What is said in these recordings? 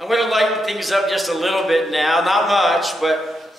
I'm going to lighten things up just a little bit now. Not much, but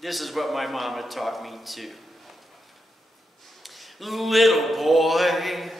this is what my mom had taught me too. Little boy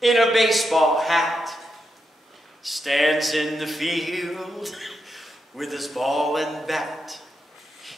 in a baseball hat stands in the field with his ball and bat.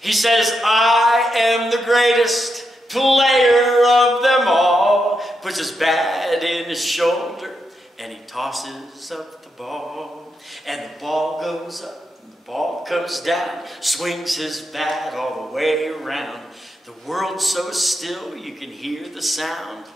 He says, I am the greatest player of them all. Puts his bat in his shoulder and he tosses up the ball. And the ball goes up and the ball comes down. Swings his bat all the way around. The world's so still you can hear the sound.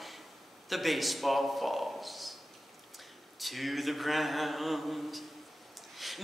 The baseball falls to the ground.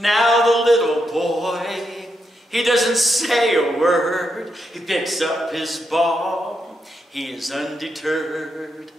Now the little boy, he doesn't say a word. He picks up his ball. He is undeterred.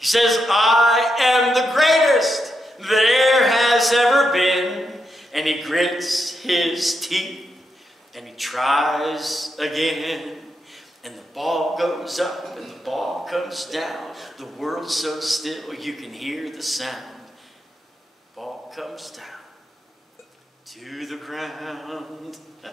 He says, I am the greatest there has ever been. And he grits his teeth and he tries again. And the ball goes up and the ball comes down. The world's so still you can hear the sound. Ball comes down to the ground.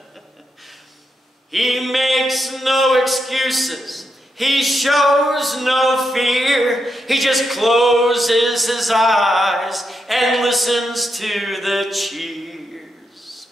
he makes no excuses. He shows no fear. He just closes his eyes and listens to the cheers.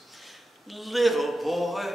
Little boy,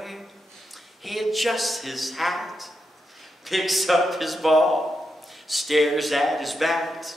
he adjusts his hat, picks up his ball, stares at his bat.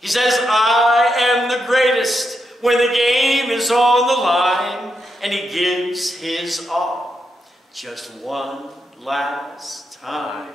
He says, I am the greatest when the game is on the line, and he gives his all just one last time.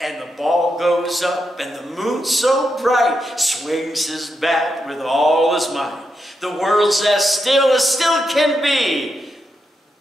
And the ball goes up, and the moon so bright swings his bat with all his might. The world's as still as still can be.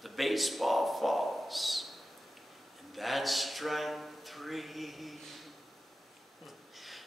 The baseball falls, and that's strike three.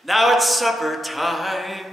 Now it's supper time,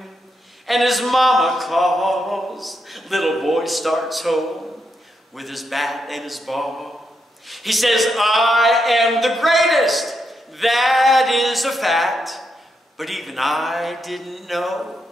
and his mama calls. Little boy starts home with his bat and his ball. He says, I am the greatest. That is a fact, but even I didn't know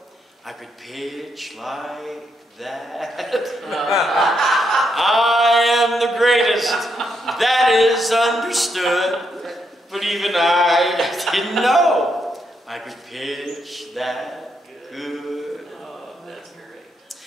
I could pitch like that. I am the greatest. That is understood, but even I didn't know I could pitch that good. Oh, that's great.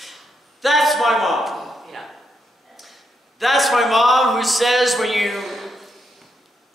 That's my mom. Yeah. That's my mom who says when you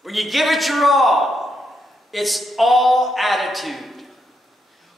when you give it your all, it's all attitude.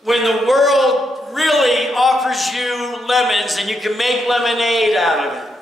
When the world really offers you lemons and you can make lemonade out of it.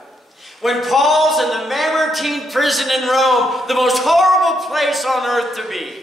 When Paul's in the Mamertine prison in Rome, the most horrible place on earth to be,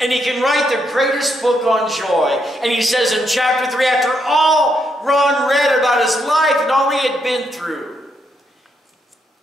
and he can write the greatest book on joy. And he says in chapter 3, after all Ron read about his life and all he had been through,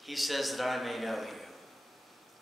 he says that I may know you.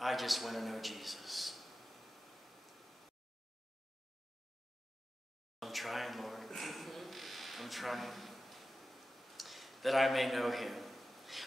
I just want to know Jesus. I'm trying, Lord. I'm trying. That I may know him.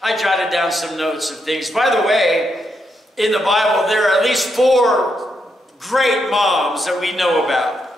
I jotted down some notes of things. By the way, in the Bible, there are at least four great moms that we know about.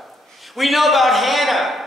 We know about Hannah,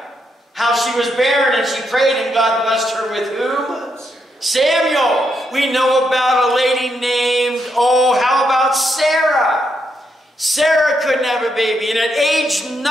how she was barren and she prayed and God blessed her with whom? Samuel. We know about a lady named, oh, how about Sarah? Sarah couldn't have a baby, and at age 90,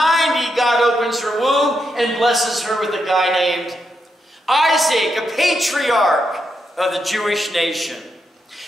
God opens her womb and blesses her with a guy named Isaac, a patriarch of the Jewish nation.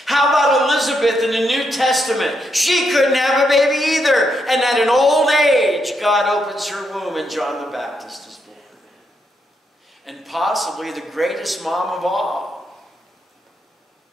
How about Elizabeth in the New Testament? She couldn't have a baby either, and at an old age, God opens her womb and John the Baptist is born. And possibly the greatest mom of all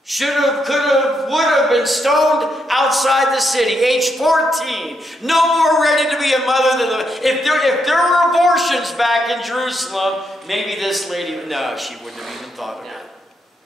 should have, could have, would have been stoned outside the city, age 14. No more ready to be a mother than the. If there, if there were abortions back in Jerusalem, maybe this lady, no, she wouldn't have even thought of No. it.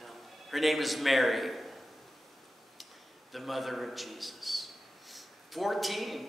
No. Her name is Mary, the mother of Jesus. 14,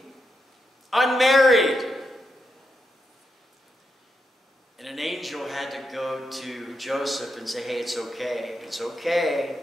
unmarried. And an angel had to go to Joseph and say, hey, it's okay. It's okay.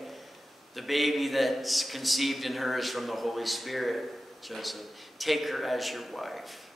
The baby that's conceived in her is from the Holy Spirit, Joseph. Take her as your wife.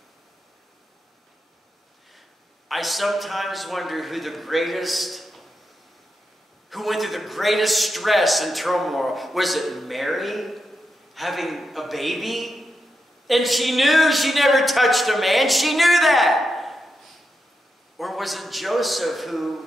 I sometimes wonder who the greatest who went through the greatest stress and turmoil? Was it Mary having a baby? And she knew she never touched a man. She knew that. Or was it Joseph who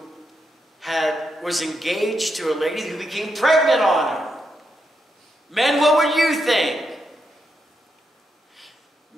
had was engaged to a lady who became pregnant on him? Men, what would you think?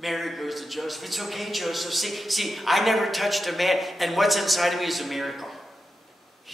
Mary goes to Joseph. It's okay, Joseph. See, see, I never touched a man, and what's inside of me is a miracle.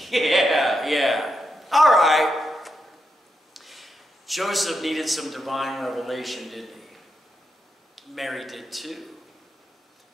Yeah, yeah. All right. Joseph needed some divine revelation, didn't he? Mary did too.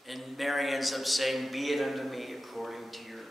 And Mary ends up saying, Be it unto me according to your will.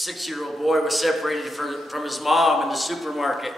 A six year old boy was separated from, from his mom in the supermarket.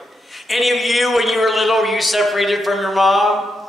Any of you, when you were little, were you separated from your mom?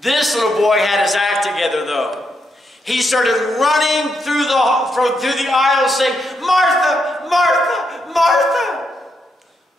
This little boy had his act together, though. He started running through the, through the aisle saying, Martha, Martha, Martha.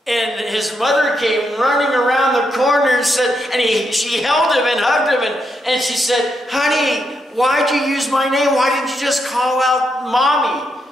And his mother came running around the corner and said, and he, she held him and hugged him, and, and she said, Honey, why'd you use my name? Why didn't you just call out mommy?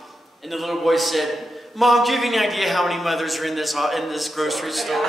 And the little boy said, Mom, do you have any idea how many mothers are in this, uh, in this grocery store?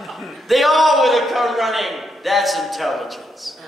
they all would have come running. That's intelligence.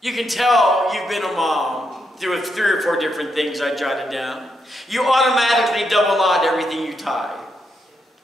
You can tell you've been a mom through three or four different things I jotted down. You automatically double knot everything you tie.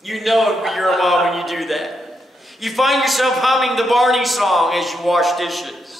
You know you're a mom when you do that. You find yourself humming the Barney song as you wash dishes.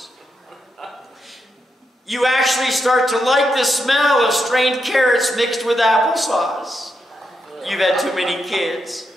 You actually start to like the smell of strained carrots mixed with applesauce. You've had too many kids.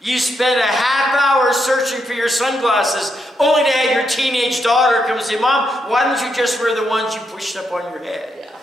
You spend a half hour searching for your sunglasses only to have your teenage daughter come and say, Mom, why don't you just wear the ones you pushed up on your head? Yeah.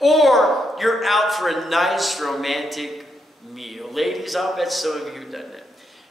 Or you're out for a nice romantic meal. Ladies, I'll bet some of you have done that.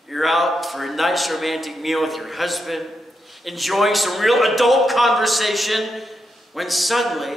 You're out for a nice romantic meal with your husband, enjoying some real adult conversation, when suddenly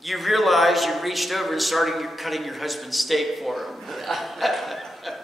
you realize you reached over and started cutting your husband's steak for him.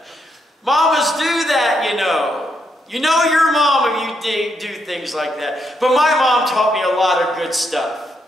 Mamas do that, you know. You know your mom if you do things like that. But my mom taught me a lot of good stuff.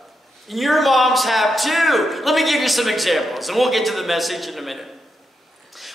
And your moms have too. Let me give you some examples, and we'll get to the message in a minute.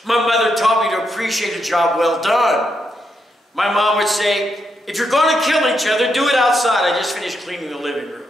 My mother taught me to appreciate a job well done. My mom would say, if you're going to kill each other, do it outside. I just finished cleaning the living room.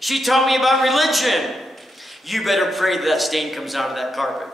She taught me about religion. You better pray that, that stain comes out of that carpet.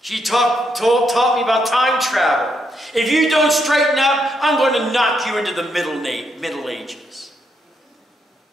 She taught, told, taught me about time travel. If you don't straighten up, I'm going to knock you into the middle, middle ages.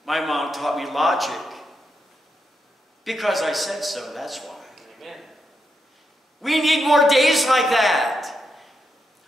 My mom taught me logic. Because I said so, that's why. Amen. We need more days like that.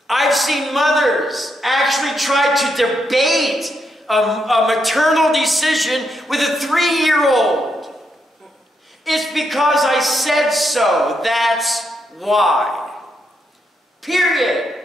I've seen mothers actually try to debate a, a maternal decision with a three-year-old. It's because I said so. That's why. Period.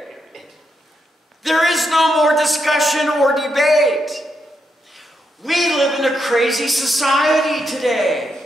There is no more discussion or debate. We live in a crazy society today.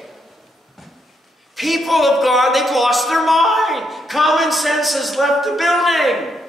People have gone, they've lost their mind. Common sense has left the building.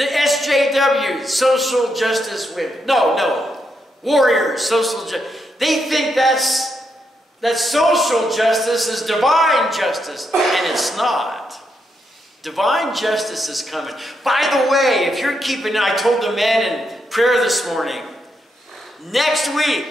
The SJW, social justice women. No, no. Warriors, social justice. They think that's that social justice is divine justice, and it's not. Divine justice is coming. By the way, if you're keeping, I told the men in prayer this morning, next week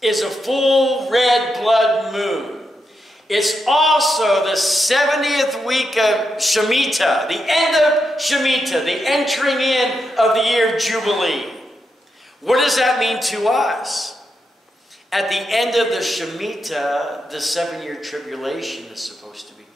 is a full red blood moon. It's also the 70th week of Shemitah, the end of Shemitah, the entering in of the year Jubilee. What does that mean to us? At the end of the Shemitah, the seven-year tribulation is supposed to begin.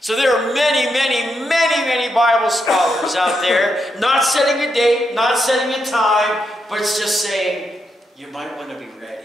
So there are many, many, many, many Bible scholars out there, not setting a date, not setting a time, but just saying, you might want to be ready.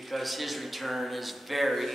Because his return is very,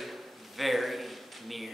very near.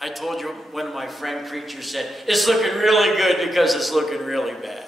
I told you one of my friend preachers said, it's looking really good because it's looking really bad.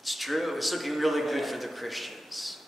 It's true. It's looking really good for the Christians.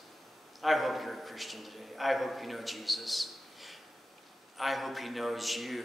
I hope you're a Christian today. I hope you know Jesus. I hope he knows you.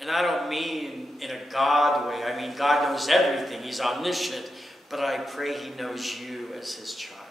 And I don't mean in a God way. I mean, God knows everything. He's omniscient. But I pray He knows you as His child.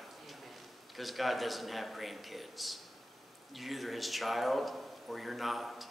Because God doesn't have grandkids. You're either His child or you're not.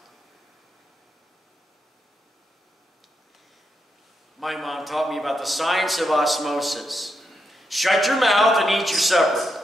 My mom taught me about the science of osmosis. Shut your mouth and eat your supper.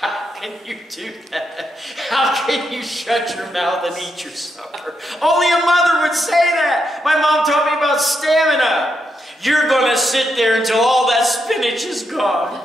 How can you do that? How can you shut your mouth and eat your supper? Only a mother would say that. My mom taught me about stamina. You're going to sit there until all that spinach is gone.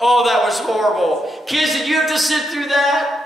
Oh, that was horrible. Kids, did you have to sit through that?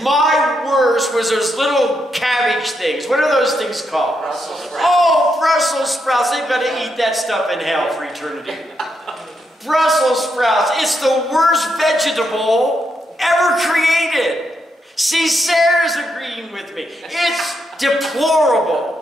My worst was those little cabbage things. What are those things called? Brussels sprouts. Oh, Brussels sprouts. They've got to eat that stuff in hell for eternity. Brussels sprouts. It's the worst vegetable ever created. See, Sarah's agreeing with me. It's deplorable.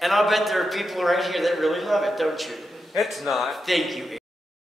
And I'll bet there are people right here that really love it, don't you? It's not. Thank you,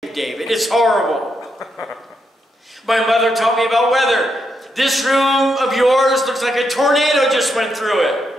David. It's horrible. My mother taught me about weather. This room of yours looks like a tornado just went through it.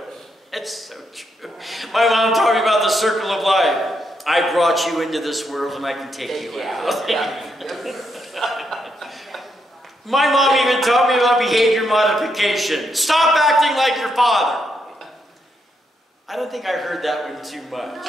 It's so true. My mom taught me about the circle of life. I brought you into this world and I can take, Take you you out. out. My mom even taught me about behavior modification. Stop acting like your father. I don't think I heard that one too much.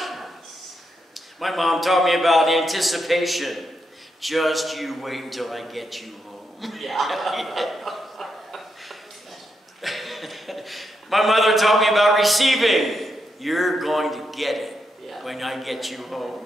My mom taught me about anticipation. Just you wait until I get you home. Yeah. My mother taught me about receiving. You're going to get it Yeah. when I get you home.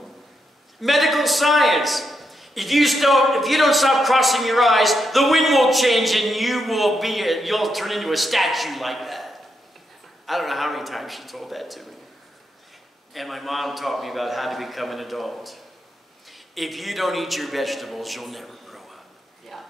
Medical science. If you don't, if you don't stop crossing your eyes, the wind will change and you will be, a, you'll turn into a statue like that. I don't know how many times she told that to me. And my mom taught me about how to become an adult. If you don't eat your vegetables, you'll never grow up. Yeah.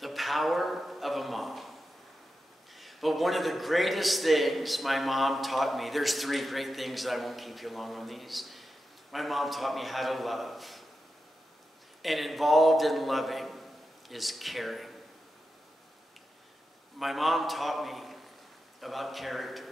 The power of a mom. But one of the greatest things my mom taught me, there's three great things that I won't keep you long on these. My mom taught me how to love. And involved in loving is caring. My mom taught me about character.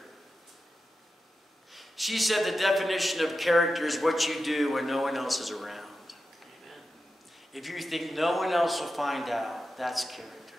She said the definition of character is what you do when no one else is around. Amen. If you think no one else will find out, that's character.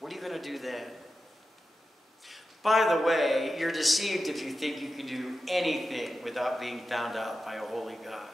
What are you going to do then? By the way, you're deceived if you think you can do anything without being found out by a holy God.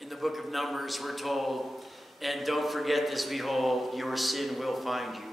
In the book of Numbers, we're told, and don't forget this, behold, your sin will find you.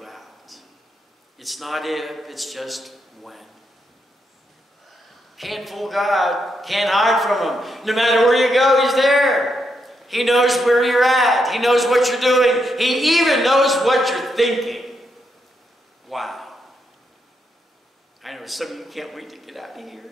It's not if, it's just when. Can't fool God. Can't hide from Him. No matter where you go, He's there. He knows where you're at. He knows what you're doing. He even knows what you're thinking. Wow. I know some of you can't wait to get out of here.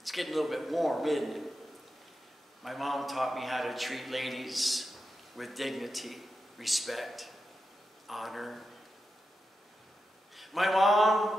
It's getting a little bit warm, isn't it? My mom taught me how to treat ladies with dignity, respect, honor. My mom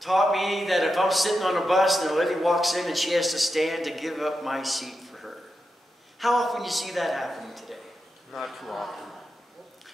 taught me that if I'm sitting on a bus and a lady walks in and she has to stand to give up my seat for her. How often do you see that happening today? Not too often.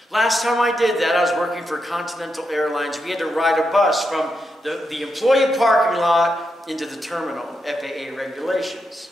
Last time I did that, I was working for Continental Airlines. We had to ride a bus from the, the employee parking lot into the terminal, FAA regulations.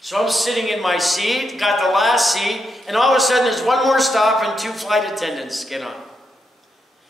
So I'm sitting in my seat, got the last seat, and all of a sudden there's one more stop and two flight attendants get on.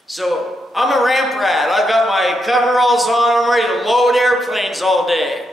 So I'm a ramp rat. I've got my coveralls on. I'm ready to load airplanes all day.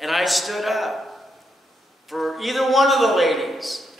And I stood up for either one of the ladies.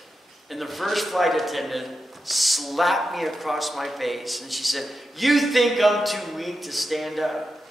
And the first flight attendant slapped me across my face and she said, You think I'm too weak to stand up?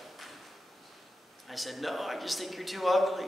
I said, No, I just think you're too ugly.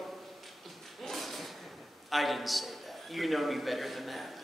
I didn't say that. You know me better than that.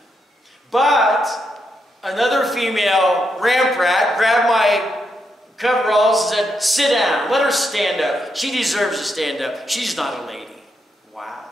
But another female ramp rat grabbed my coveralls and said, Sit down. Let her stand up. She deserves to stand up. She's not a lady. Wow.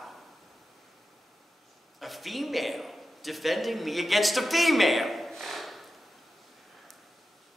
A female defending me against a female.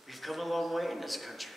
We've come a long way in this country.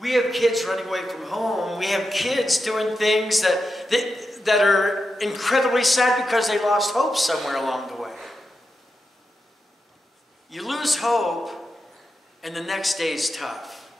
We have kids running away from home. We have kids doing things that, that, that are incredibly sad because they lost hope somewhere along the way. You lose hope, and the next day is tough.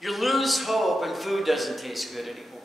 You lose hope and food doesn't taste good anymore.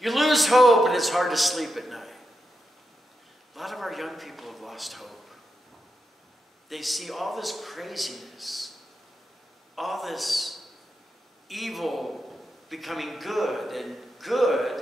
You lose hope and it's hard to sleep at night. A lot of our young people have lost hope. They see all this craziness, all this evil becoming good, and good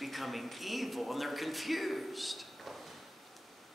becoming evil, and they're confused.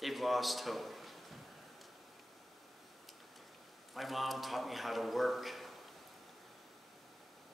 They've lost hope. My mom taught me how to work.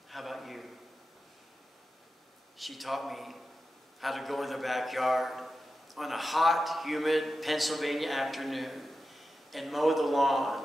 How about you? She taught me how to go in the backyard on a hot, humid Pennsylvania afternoon and mow the lawn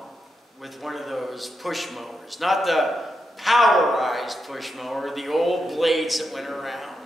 with one of those push mowers. Not the powerized push mower, the old blades that went around.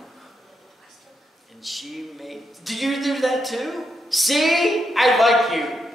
And she made. Do you do that too? See? I like you.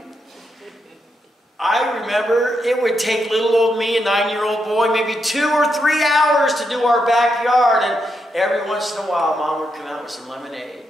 I remember it would take little old me, a nine year old boy, maybe two or three hours to do our backyard. And every once in a while, mom would come out with some lemonade.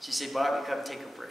She'd say, Bobby, come take a break.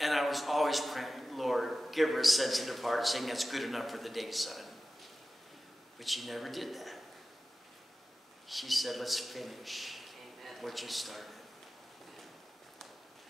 And I was always praying, Lord, give her a sensitive heart, saying that's good enough for the day, son. But she never did that. She said, let's finish Amen. what you started.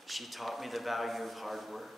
She taught me the value of hard work.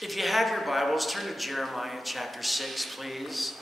If you have your Bibles, turn to Jeremiah chapter 6, please.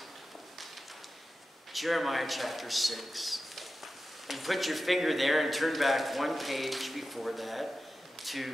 Jeremiah chapter 6. And put your finger there and turn back one page before that to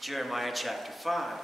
Jeremiah chapter 5.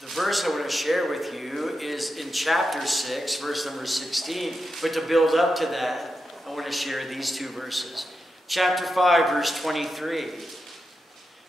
The verse I want to share with you is in chapter 6, verse number 16. But to build up to that, I want to share these two verses. Chapter 5, verse 23.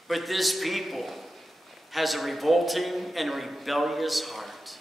But this people has a revolting and rebellious heart.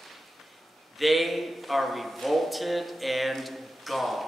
They are revolted and gone.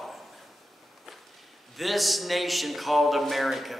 This nation called America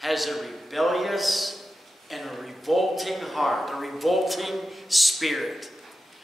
has a rebellious and a revolting heart, a revolting spirit.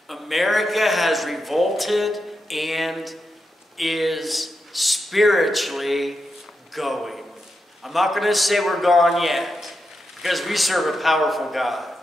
America has revolted and is spiritually going. I'm not going to say we're gone yet because we serve a powerful God.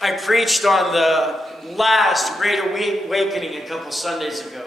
I preached on the last Great Awakening a couple Sundays ago.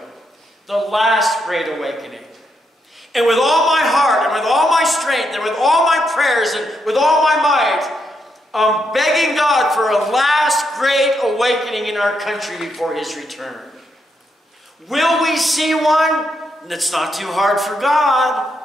The last Great Awakening. And with all my heart, and with all my strength, and with all my prayers, and with all my might, I'm begging God for a last great awakening in our country before His return. Will we see one? It's not too hard for God.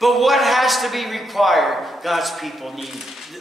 But what has to be required? God's people need.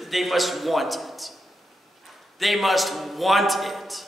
They must want it. They must want it.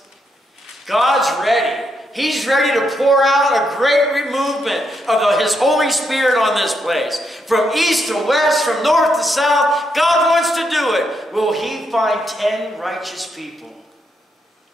God's ready. He's ready to pour out a great movement of the, His Holy Spirit on this place. From east to west, from north to south, God wants to do it. Will He find ten righteous people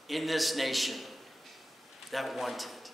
in this nation that want it?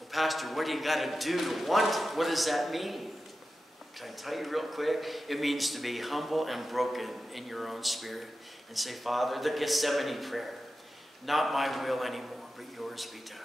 Well, Pastor, what do you got to do to want it? What does that mean? Can I tell you real quick? It means to be humble and broken in your own spirit and say, Father, the Gethsemane prayer, not my will anymore, but yours be done.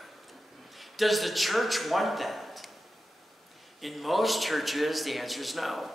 Does the church want that? In most churches, the answer is no.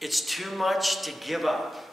It's too much to give up.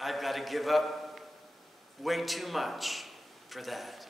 I've got to give up way too much for that.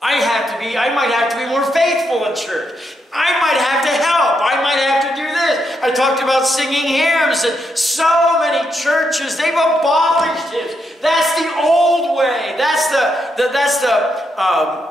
I have to be, I might have to be more faithful in church. I might have to help. I might have to do this. I talked about singing hymns, and so many churches, they've abolished it. That's the old way. That's the, the that's the, um,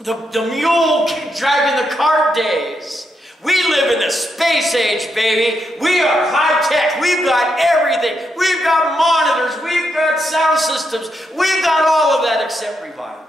the, the mule dragging the cart days. We live in the space age, baby. We are high tech. We've got everything. We've got monitors. We've got sound systems. We've got all of that except revival.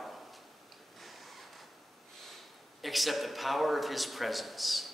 Except the power of His presence.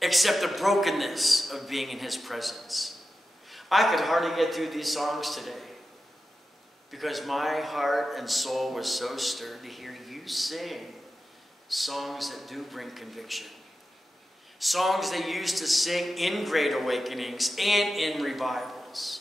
Except the brokenness of being in His presence. I could hardly get through these songs today because my heart and soul was so stirred to hear you sing songs that do bring conviction. Songs they used to sing in great awakenings and in revivals.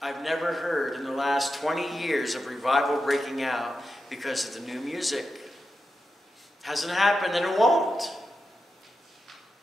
I've never heard in the last 20 years of revival breaking out because of the new music. Hasn't happened and it won't.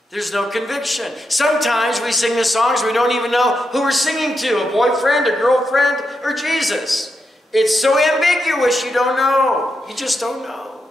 There's no conviction. Sometimes we sing the songs we don't even know who we're singing to a boyfriend, a girlfriend, or Jesus. It's so ambiguous you don't know. You just don't know.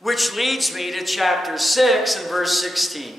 Which leads me to chapter 6 and verse 16.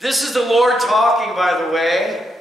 This is the Lord talking, by the way.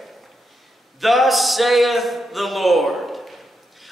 Thus saith the Lord.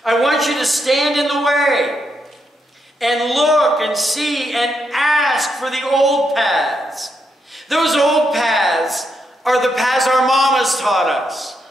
I want you to stand in the way and look and see and ask for the old paths. Those old paths are the paths our mamas taught us.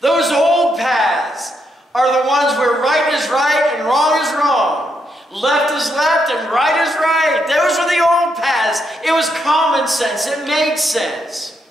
Those old paths are the ones where right is right and wrong is wrong. Left is left and right is right. Those are the old paths. It was common sense. It made sense.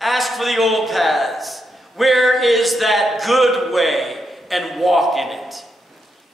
Ask for the old paths. Where is that good way? And walk in it.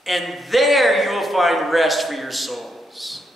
And there you will find rest for your souls.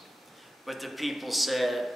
But the people said,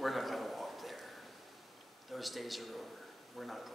We're not going to walk there. Those days are over. We're not going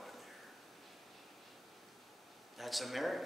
there. That's America.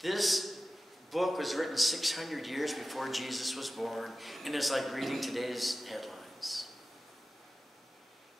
This book was written 600 years before Jesus was born, and it's like reading today's headlines.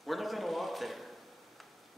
We're not going to walk there.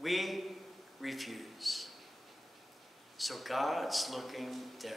We refuse. So God's looking down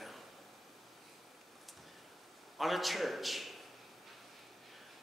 on a church.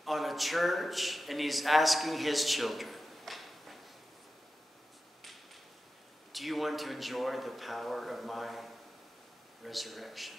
On a church, and He's asking His children Do you want to enjoy the power of my resurrection?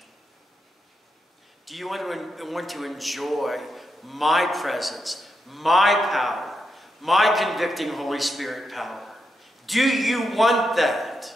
Do you want to, want to enjoy my presence, my power, my convicting Holy Spirit power? Do you want that?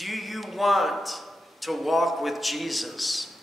Do you want to walk with Jesus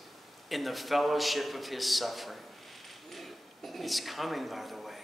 in the fellowship of his suffering? It's coming, by the way.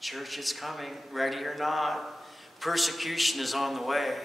Church, it's coming, ready or not. Persecution is on the way.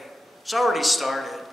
It's already started.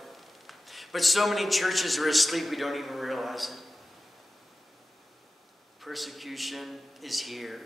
But so many churches are asleep we don't even realize it. Persecution is here.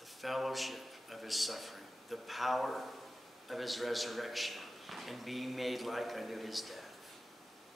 The fellowship of his suffering, the power of his resurrection, and being made like unto his death,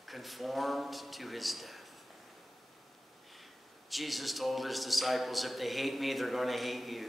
conformed to his death. Jesus told his disciples, if they hate me, they're going to hate you.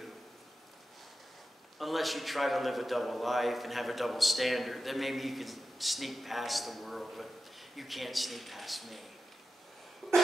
Unless you try to live a double life and have a double standard, then maybe you can sneak past the world, but you can't sneak past me.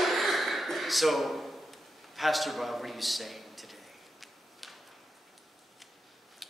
So, Pastor Bob, what are you saying today?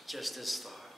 Just this thought.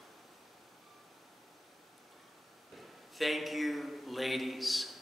Thank you, ladies.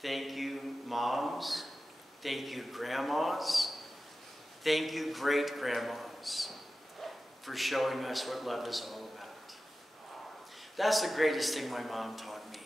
Thank you, moms. Thank you, grandmas. Thank you, great grandmas, for showing us what love is all about. That's the greatest thing my mom taught me.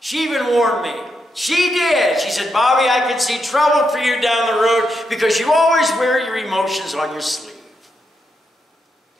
She even warned me. She did. She said, Bobby, I can see trouble for you down the road because you always wear your emotions on your sleeve.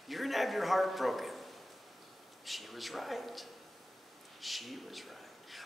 You're going to have your heart broken. She was right.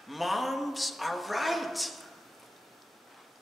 Moms are right.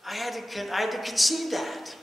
I had to, I had to concede that.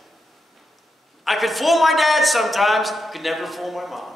I could fool my dad sometimes, could never fool my mom.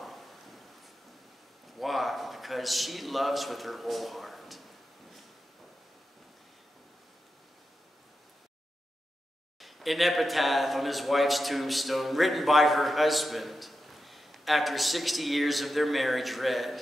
Why? Because she loves with her whole heart. An epitaph on his wife's tombstone, written by her husband after 60 years of their marriage, read,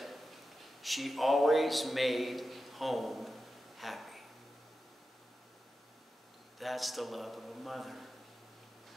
She always made home That's the love of a mother.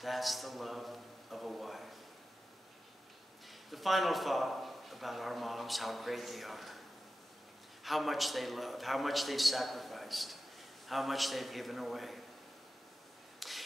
That's the love of a wife. The final thought about our moms, how great they are, how much they love, how much they've sacrificed, how much they've given away.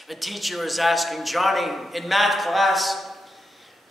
A teacher was asking Johnny in math class,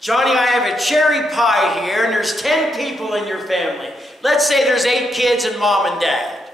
Johnny, I have a cherry pie here, and there's 10 people in your family. Let's say there's eight kids and mom and dad.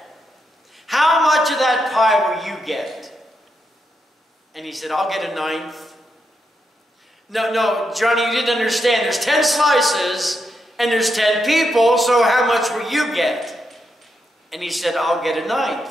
How much of that pie will you get? And he said, I'll get a ninth. No, no, Johnny, you didn't understand. There's 10 slices, and there's 10 people, so how much will you get? And he said, I'll get a ninth.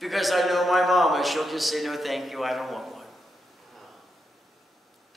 Because I know my mama, she'll just say, no, thank you, I don't want one.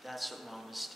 That's what mamas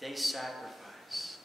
do. They sacrifice.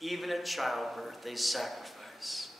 Even at childbirth, they sacrifice.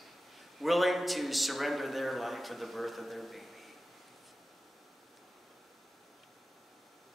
Willing to surrender their life for the birth of their baby.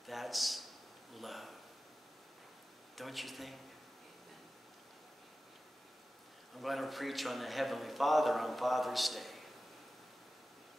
That's love. Don't you think? I'm going to preach on the Heavenly Father on Father's Day.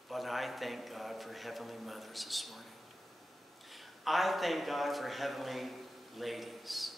But I thank God for Heavenly Mothers this morning. I thank God for Heavenly Ladies.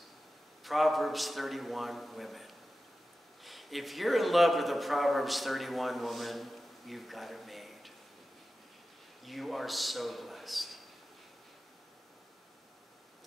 Proverbs 31 women. If you're in love with a Proverbs 31 woman, you've got it made. You are so blessed.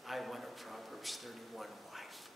I want a Proverbs 31 wife.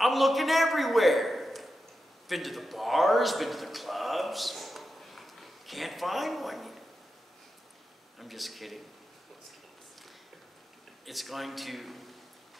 I'm looking everywhere. Been to the bars, been to the clubs. Can't find one yet. I'm just kidding. It's going to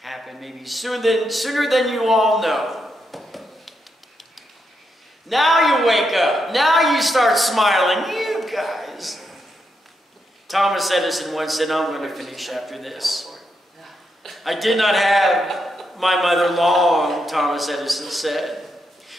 happen maybe sooner than, sooner than you all know. Now you wake up. Now you start smiling. You guys. Thomas Edison once said, I'm going to finish after this. I did not have my mother long, Thomas Edison said.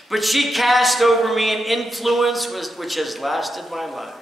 But she cast over me an influence which has lasted my life.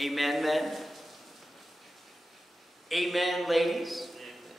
Amen, men? Amen, ladies?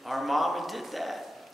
Our mama did that.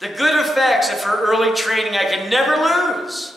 The good effects of her early training I can never lose.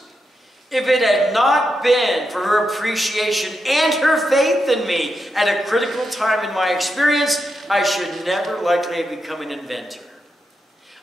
If it had not been for her appreciation and her faith in me at a critical time in my experience, I should never likely have become an inventor.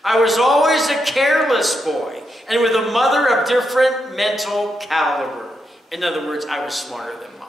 I was always a careless boy and with a mother of different mental caliber. In other words, I was smarter than mom.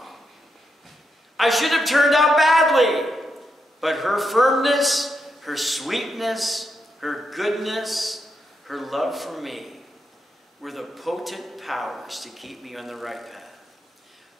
I should have turned out badly, but her firmness, her sweetness, her goodness, her love for me were the potent powers to keep me on the right path.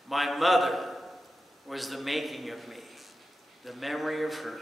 My mother was the making of me. The memory of her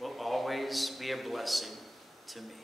will always be a blessing to me.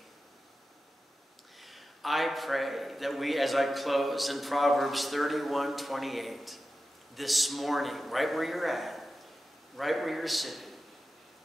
I pray that we, as I close in Proverbs 31 28, this morning, right where you're at, right where you're sitting,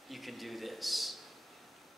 you can do this.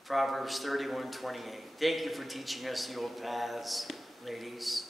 Proverbs 31 28. Thank you for teaching us the old paths, ladies.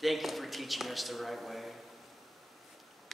Thank you for teaching us the right way.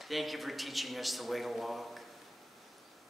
Thank you for teaching us the way to walk,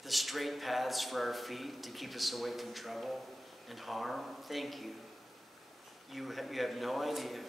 the straight paths for our feet to keep us away from trouble and harm. Thank you. You have, you have no idea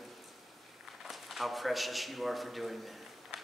how precious you are for doing that.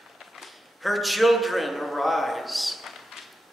Her children arise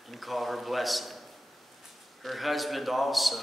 and call her blessed. Her husband also,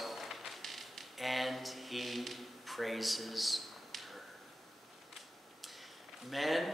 and he praises. Men,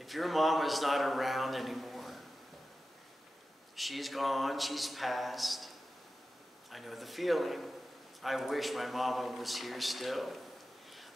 if your mom is not around anymore, she's gone, she's passed. I know the feeling. I wish my mama was here still.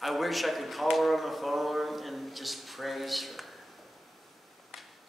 I wish I could call her on the phone and just praise her.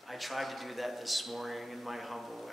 I tried to do that this morning in my humble way.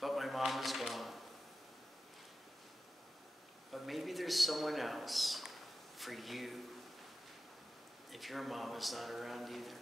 But my mom is gone. But maybe there's someone else for you if your mom is not around either.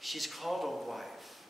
She's called a wife.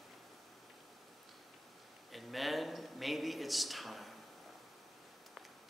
And men, maybe it's time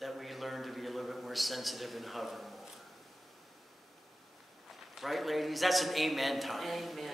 that we learn to be a little bit more sensitive and hover more. Right, ladies? That's an amen time. Amen.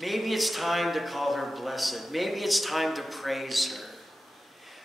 Maybe it's time to call her blessed. Maybe it's time to praise her.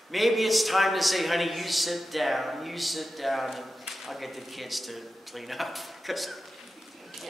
Maybe it's time to say, honey, you sit down, you sit down, and I'll get the kids to clean up. Because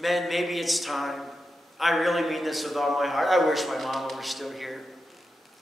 Men, maybe it's time. I really mean this with all my heart. I wish my mama were still here.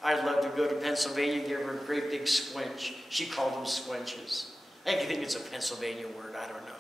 I'd love to go to Pennsylvania and give her a great big squinch. She called them squinches. I think it's a Pennsylvania word, I don't know.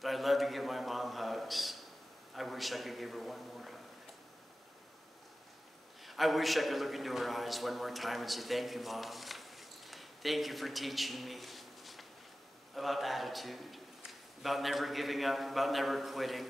But I'd love to give my mom hugs. I wish I could give her one more hug. I wish I could look into her eyes one more time and say, Thank you, Mom. Thank you for teaching me about attitude, about never giving up, about never quitting.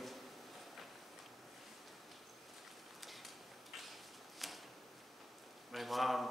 my mom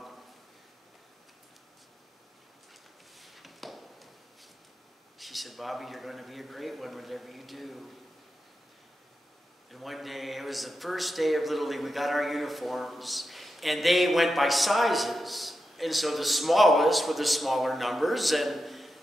she said, Bobby, you're going to be a great one, whatever you do. And one day, it was the first day of Little League, we got our uniforms, and they went by sizes. And so the smallest were the smaller numbers and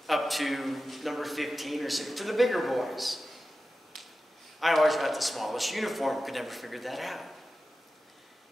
up to number 15 or 16 for the bigger boys. I always got the smallest uniform, could never figure that out.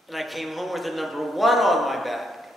And I came home with a number one on my back.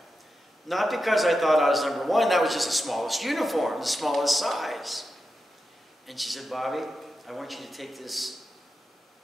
Not because I thought I was number one, that was just the smallest uniform, the smallest size. And she said, Bobby, I want you to take this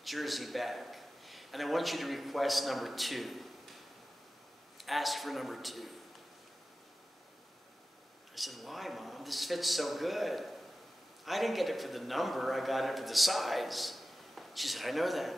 jersey back. And I want you to request number two. Ask for number two. I said, Why, Mom? This fits so good. I didn't get it for the number, I got it for the size. She said, I know that.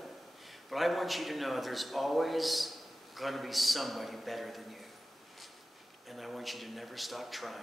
But I want you to know there's always going to be somebody better than you. And I want you to never stop trying.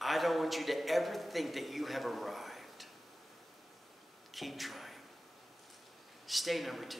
I don't want you to ever think that you have arrived. Keep trying. Stay number two.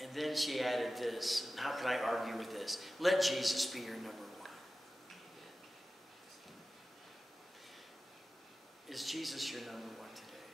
And then she added this, how can I argue with this? Let Jesus be your number one. Is Jesus your number one today?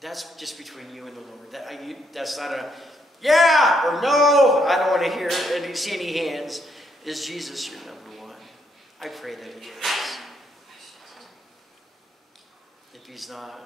That's just between you and the Lord. That, you, that's not a yeah or no. I don't want to hear any, see any hands. Is Jesus your number one? I pray that he is. If he's not,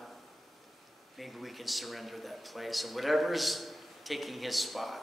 maybe we can surrender that place. And whatever's taking his spot,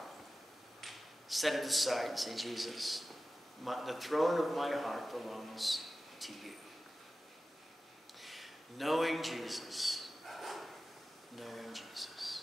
set it aside and say, Jesus, my, the throne of my heart belongs to you. Knowing Jesus. Knowing Jesus.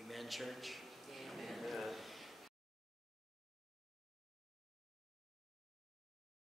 Amen, church.